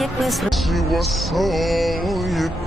it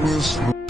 was.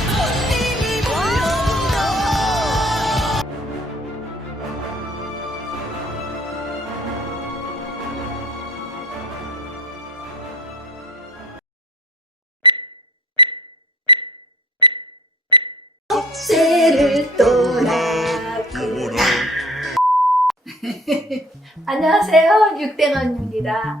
안녕하세요. 육땡언입니다.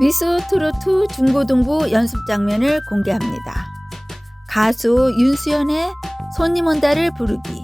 미스 트로트 중고등부 연습 장면을 공개합니다. 가수 윤수연의 손님 온다를 부르기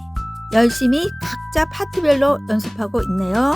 열심히 각자 파트별로 연습하고 있네요.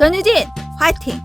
전유진 화이팅!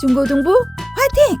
중고등부 화이팅!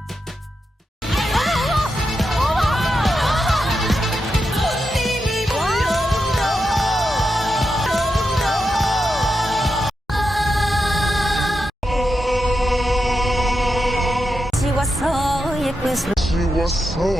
Christmas. She was so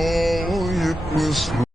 Christmas.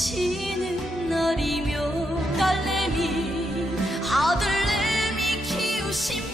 지치는 날이며 딸내미 아들내미 키우시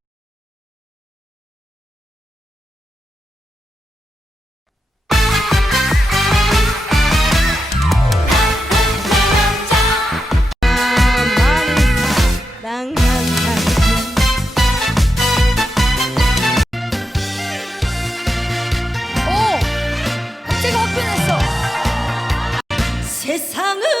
세상을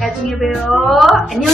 나중에 봬요. 안녕